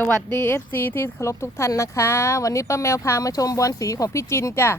สวัสดี FC ที่เคารพทุกท่านนะคะ วันนี้ป้าแมวพามาชมบอลสีของพี่จินจ้ะ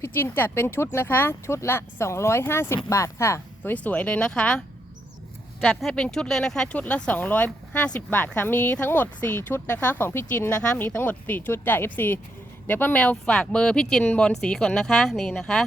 พี่จินจัดเป็นชุดนะคะ ชุดละ 250 บาทค่ะ สวยๆเลยนะคะ จัดให้เป็นชุดเลยนะคะ ชุดละ 250 บาทค่ะ มีทั้งหมด 4 ชุดนะคะ ของพี่จินนะคะ มีทั้งหมด 4 ชุดจ้ะ FC เดี๋ยวป้าแมวฝากเบอร์พี่จินบอลสีก่อนนะคะนี่นะคะ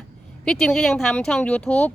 พี่จินก็ยังทำช่อง YouTube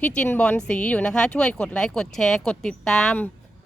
พี่จินบอลสีอยู่นะคะ ช่วยกดไลค์กดแชร์กดติดตาม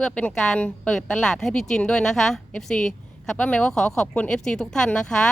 พื่อเป็นการเปิดตลาดให้พี่จินด้วยนะคะ FC ค่ะป้าแมวก็ขอขอบคุณ FC ทุกท่านนะคะ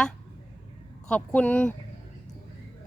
ขอบคุณ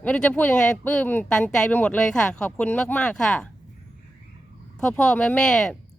ไม่รู้จะพูดยังไงปลื้มตันใจไปหมดเลยค่ะ ขอบคุณมากๆค่ะ พ่อพ่อแม่แม่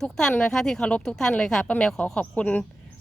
ทุกท่านนะคะ ที่เคารพทุกท่านเลยค่ะป้าแมวขอขอบคุณ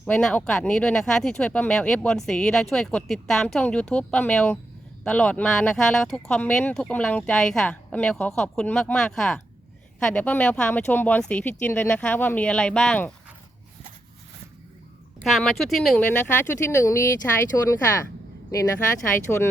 ไว้ณโอกาสนี้ด้วยนะคะ ที่ช่วยป้าแมวเอฟบอลสีและช่วยกดติดตามช่อง YouTube ป้าแมวตลอดมานะคะ แล้วทุกคอมเมนต์ทุกกำลังใจค่ะป้าแมวขอขอบคุณมากๆค่ะ ค่ะเดี๋ยวป้าแมวพามาชมบอลสีพิจินเลยนะคะ ว่ามีอะไรบ้าง ค่ะมาชุดที่หนึ่งเลยนะคะ ชุดที่หนึ่งมีชายชนค่ะ นี่นะคะ ชายชน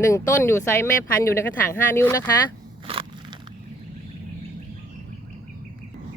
หนึ่งต้นอยู่ไซส์แม่พันธุ์อยู่ในกระถางห้านิ้วนะคะ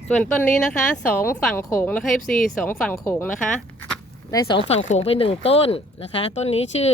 ส่วนต้นนี้นะคะสองฝั่งโขงนะคะ FC สองฝั่งโขงนะคะ ได้สองฝั่งโขงไปหนึ่งต้นนะคะ ต้นนี้ชื่อ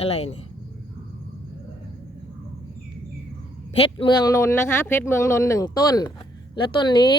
อะไรเนี่ย เพชรเมืองนนท์นะคะ เพชรเมืองนนท์หนึ่งต้น แล้วต้นนี้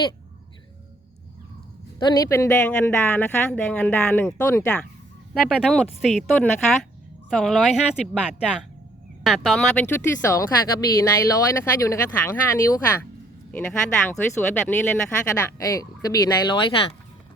ต้นนี้เป็นแดงอันดานะคะ แดงอันดาหนึ่งต้นจ้ะได้ไปทั้งหมดสี่ต้นนะคะสองร้อยห้าสิบบาทจ้ะต่อมาเป็นชุดที่สองค่ะกระบี่ในร้อยนะคะ อยู่ในกระถางห้านิ้วค่ะนี่นะคะ ด่างสวยๆแบบนี้เลยนะคะ กระดาเอ้กระบี่ในร้อยค่ะ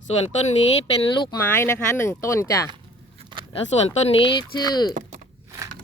ส่วนต้นนี้เป็นลูกไม้นะคะหนึ่งต้นจ้ะแล้วส่วนต้นนี้ชื่อ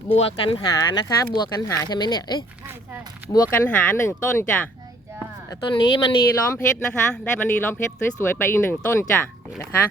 บัวกันหานะคะ บัวกันหาใช่ไหมเนี่ยเอ๊ะ ใช่ใช่บัวกันหาหนึ่งต้นจ้ะใช่จ้าแต่ต้นนี้มณีล้อมเพชรนะคะ ได้มณีล้อมเพชรสวยๆไปอีกหนึ่งต้นจ้ะนี่นะคะ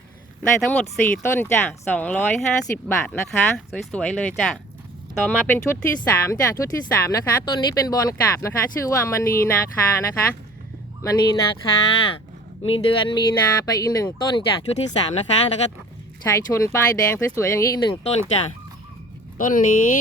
ได้ทั้งหมด 4 ต้นจ้ะ250 บาทนะคะ สวยๆเลยจ้ะต่อมาเป็นชุดที่3จ้ะชุดที่3นะคะ ต้นนี้เป็นบอลกราบนะคะ ชื่อว่ามณีนาคานะคะมณีนาคา มีเดือนมีนาไปอีกหนึ่งต้นจ้ะชุดที่3นะคะ แล้วก็ชายชนป้ายแดงสวยๆอย่างนี้อีกหนึ่งต้นจ้ะต้นนี้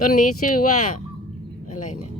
ต้นนี้ชื่อว่า อะไรเนี่ย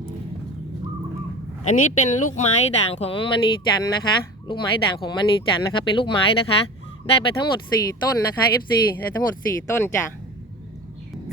อันนี้เป็นลูกไม้ด่างของมณีจันนะคะ ลูกไม้ด่างของมณีจันนะคะ เป็นลูกไม้นะคะ ได้ไปทั้งหมด4ต้นนะคะ FC ได้ทั้งหมด4ต้นจ้ะ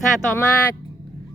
ค่ะต่อมา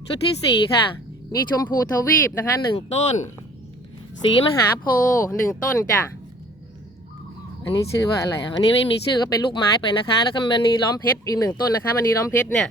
ชุดที่4ค่ะ มีชมพูทวีปนะคะ1ต้น สีมหาโพหนึ่งต้นจ้ะอันนี้ชื่อว่าอะไรอะอันนี้ไม่มีชื่อก็เป็นลูกไม้ไปนะคะ แล้วก็มณีล้อมเพชรอีกหนึ่งต้นนะคะมณีล้อมเพชรเนี่ย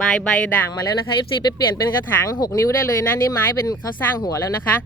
ปลายใบด่างมาแล้วนะคะ FC ไปเปลี่ยนเป็นกระถาง 6 นิ้วได้เลยนะนี่ไม้เป็นเขาสร้างหัวแล้วนะคะ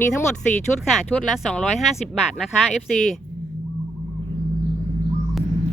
มีทั้งหมด 4 ชุดค่ะ ชุดละ 250 บาทนะคะ FC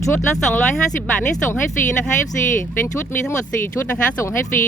ชุดละ 250 บาทนี่ส่งให้ฟรีนะคะ FC เป็นชุดมีทั้งหมด 4 ชุดนะคะ ส่งให้ฟรี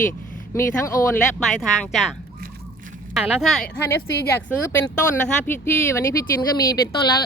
มีทั้งโอนและปลายทางจ้ะ่ะแล้วถ้าถ้า FC อยากซื้อเป็นต้นนะคะพี่พี่วันนี้พี่จินก็มีเป็นต้นละ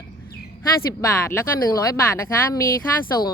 50 บาทแล้วก็ 100 บาทนะคะ มีค่าส่ง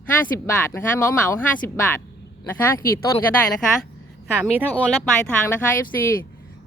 50 บาทนะคะเหมาเหมา50 บาท นะคะ กี่ต้นก็ได้นะคะ ค่ะมีทั้งโอนและปลายทางนะคะ FC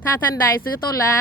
ถ้าท่านใดซื้อต้นละ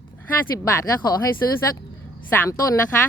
50 บาทก็ขอให้ซื้อสัก 3 ต้นนะคะ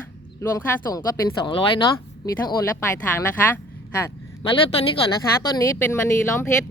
รวมค่าส่งก็เป็น 200เนาะมีทั้งโอนและปลายทางนะคะค่ะ มาเริ่มต้นนี้ก่อนนะคะ ต้นนี้เป็นมณีล้อมเพชร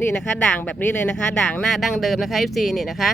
นี่นะคะ ด่างแบบนี้เลยนะคะ ด่างหน้าดั้งเดิมนะคะ FC นี่นะคะ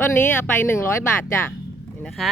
ต้นนี้เอาไป 100 บาทจ้ะนี่นะคะ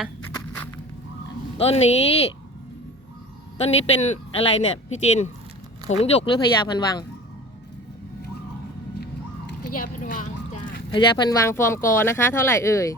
ต้นนี้ต้นนี้เป็นอะไรเนี่ยพี่จินผงหยกหรือพญาพันวัง พญาพันวางจ้า พญาพันวังฟอร์มกอนะคะ เท่าไหร่เอ่ย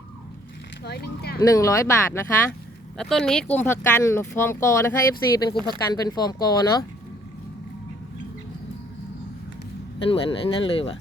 ร้อยหนึ่งจ้าหนึ่งร้อยบาทนะคะ แล้วต้นนี้กุมภกันฟอร์มกอนะคะ FC เป็นกุมภกันเป็นฟอร์มกอเนาะมันเหมือนไอ้นั่นเลยว่ะ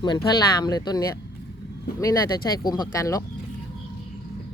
เหมือนพระรามเลยต้นเนี้ย ไม่น่าจะใช่กุมภกันหรอก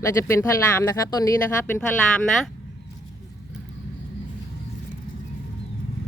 น่าจะเป็นพระรามนะคะ ต้นนี้นะคะ เป็นพระรามนะ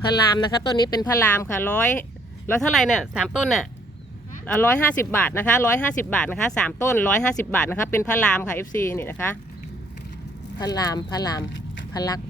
พระรามนะคะต้นนี้เป็นพระรามค่ะร้อยร้อยเท่าไหร่เนี่ยสามต้นเนี่ย ร้อยห้าสิบาทนะคะร้อยห้าสิบาทนะคะสามต้นร้อยห้าสิบาทนะคะเป็นพระรามค่ะ FC นี่นะคะพระรามพระรามพระลัก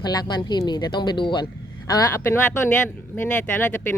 พระลักบ้านพี่มีเดี๋ยวต้องไปดูก่อนเอาละเอาเป็นว่าต้นเนี้ยไม่แน่ใจน่าจะเป็น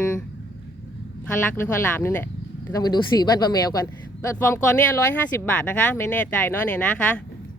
พระลักหรือพระรามนี่แหละเดี๋ยวต้องไปดูสีบ้านป้าแมวก่อนแต่ฟอร์มก่อนเนี่ยร้อยห้าสิบาทนะคะ ไม่แน่ใจเนาะเนี่ยนะคะ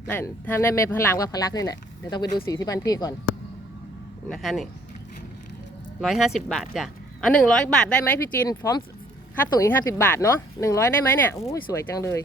นั่นถ้าไม่เป็นพระรามก็พระลักนี่แหละเดี๋ยวต้องไปดูสีที่บ้านพี่ก่อนนะคะนี่ร้อยห้าสิบบาทจ้ะเอาหนึ่งร้อยบาทได้ไหมพี่จินพร้อม ค่าส่งอีกห้าสิบบาทเนาะหนึ่งร้อยได้ไหมเนี่ยโอ้ยสวยจังเลย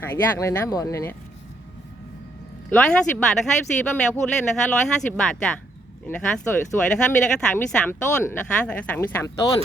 หายากเลยนะบอลเนี่ยร้อยห้าสิบาทนะคะ FC ป้าแมวพูดเล่นนะคะร้อยห้าสิบาทจ้ะนี่นะคะ สวยสวยนะคะมีในกระถางมีสามต้นนะคะกระถางมีสามต้น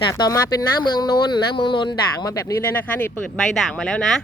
จ้ะต่อมาเป็นน้าเมืองนนท์น้าเมืองนนท์ด่างมาแบบนี้เลยนะคะ นี่เปิดใบด่างมาแล้วนะ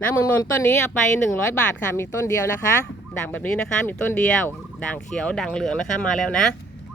น้าเมืองนนท์ต้นนี้เอาไปหนึ่งร้อยบาทค่ะ มีต้นเดียวนะคะ ด่างแบบนี้นะคะ มีต้นเดียว ด่างเขียวด่างเหลืองนะคะมาแล้วนะ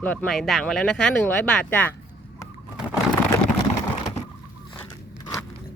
หลอดใหม่ด่างมาแล้วนะคะหนึ่งร้อยบาทจ้ะ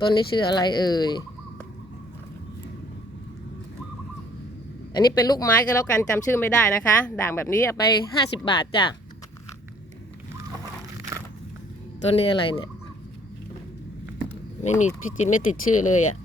ต้นนี้ชื่ออะไรเอ่ย อันนี้เป็นลูกไม้ก็แล้วกันจำชื่อไม่ได้นะคะ ด่างแบบนี้เอาไปห้าสิบบาทจ้ะ ต้นนี้อะไรเนี่ย ไม่มีพี่จินไม่ติดชื่อเลยอะ่ะ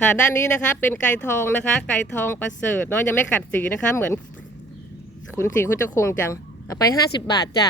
ค่ะด้านนี้นะคะเป็นไก่ทองนะคะ ไก่ทองประเสริฐเนาะยังไม่กัดสีนะคะ เหมือนขุนสีคุจะคงจัง เอาไปห้าสิบบาทจ้ะ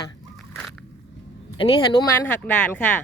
อันนี้หนุมานหักด่านค่ะ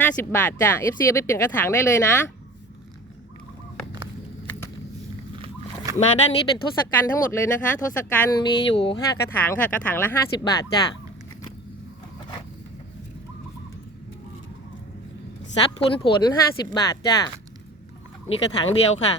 ห้าสิบบาทจ้ะ FC เอาไปเปลี่ยนกระถางได้เลยนะ มาด้านนี้เป็นทศกัณฐ์ทั้งหมดเลยนะคะ ทศกัณฐ์มีอยู่ห้ากระถางค่ะ กระถางละห้าสิบบาทจ้ะซับพุนผลห้าสิบบาทจ้ะ มีกระถางเดียวค่ะ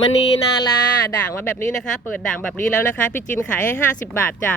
มณีนาลาด่างมาแบบนี้นะคะ เปิดด่างแบบนี้แล้วนะคะ พี่จินขายให้ห้าสิบบาทจ้ะ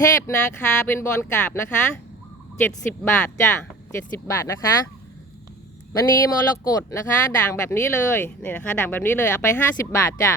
เทพนาคาเป็นบอลกาบนะคะเจ็ดสิบบาทจ้ะเจ็ดสิบบาทนะคะมณีมรกตนะคะ ด่างแบบนี้เลยนี่นะคะ ด่างแบบนี้เลยเอาไปห้าสิบบาทจ้ะ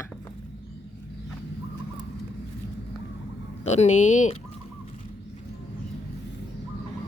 ต้นนี้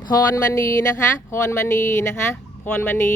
พรมณีนะคะ พรมณีนะคะ พรมณี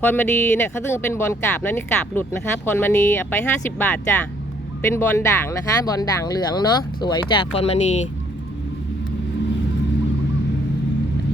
พรมณีเนี่ยเขาต้องเป็นบอลกาบนะนี่กาบหลุดนะคะพรมณีเอาไปห้าสิบบาทจ้ะเป็นบอลด่างนะคะ บอลด่างเหลืองเนาะสวยจ้ะพรมณี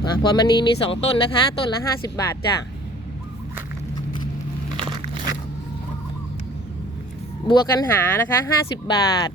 อะพรมณีมีสองต้นนะคะ ต้นละห้าสิบบาทจ้ะบัวกันหานะคะห้าสิบบาท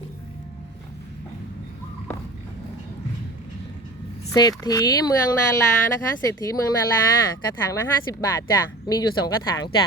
เศรษฐีเมืองนาลานะคะ เศรษฐีเมืองนาลากระถางละห้าสิบบาทจ้ะมีอยู่สองกระถางจ้ะ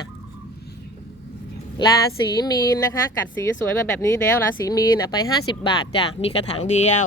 ราศีมีนนะคะ กัดสีสวยแบบนี้แล้วราศีมีนเอาไปห้าสิบบาทจ้ะมีกระถางเดียว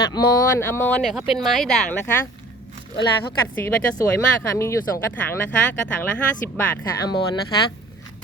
อะมอนอะมอนเนี่ยเขาเป็นไม้ด่างนะคะ เวลาเขากัดสีมันจะสวยมากค่ะ มีอยู่สองกระถางนะคะ กระถางละห้าสิบบาทค่ะอมอนนะคะ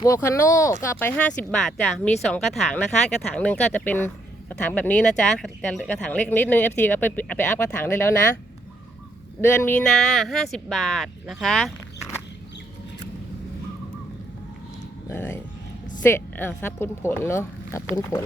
โวคาโนก็ไปห้าสิบบาทจ้ะ มีสองกระถางนะคะ กระถางหนึ่งก็จะเป็นกระถางแบบนี้นะจ๊ะจะกระถางเล็กนิดนึง FT ก็ไปไปอัพกระถางได้แล้วนะ เดือนมีนาห้าสิบบาทนะคะอะไรเสะอ่าซับพุนผลเนาะซับพุนผล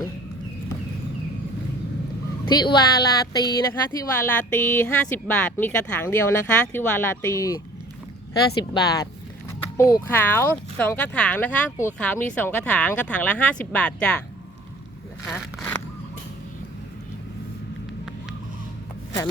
ทิวาลาตีนะคะทิวาลาตีห้าสิบบาท มีกระถางเดียวนะคะทิวาลาตีห้าสิบบาท ปูขาวสองกระถางนะคะ ปูขาวมีสองกระถางกระถางละห้าสิบบาทจ้ะนะคะ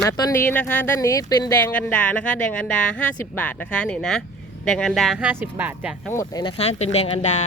มาต้นนี้นะคะ ด้านนี้เป็นแดงอันดานะคะ แดงอันดาห้าสิบบาทนะคะนี่นะแดงอันดาห้าสิบบาทจ้ะทั้งหมดเลยนะคะ เป็นแดงอันดา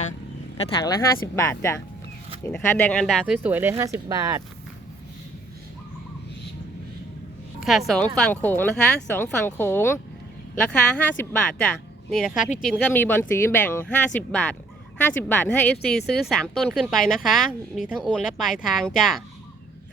กระถางละห้าสิบบาทจ้ะนี่นะคะ แดงอันดาสวยๆเลยห้าสิบบาท ค่ะสองฝั่งโขงนะคะสองฝั่งโขงราคา 50 บาทจ้ะนี่นะคะพี่จินก็มีบอลสีแบ่ง 50 บาท 50 บาทให้ FC ซื้อ 3 ต้นขึ้นไปนะคะ มีทั้งโอนและปลายทางจ้ะ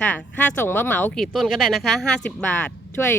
ค่ะ ค่าส่งมาเหมากี่ต้นก็ได้นะคะ 50 บาทช่วย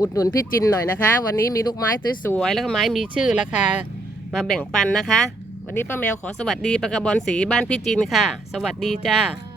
อุดหนุนพี่จินหน่อยนะคะ วันนี้มีลูกไม้สวยๆแล้วก็ไม้มีชื่อราคามาแบ่งปันนะคะ วันนี้ป้าแมวขอสวัสดีปากกระบอลสีบ้านพี่จินค่ะ สวัสดีจ้าค่ะ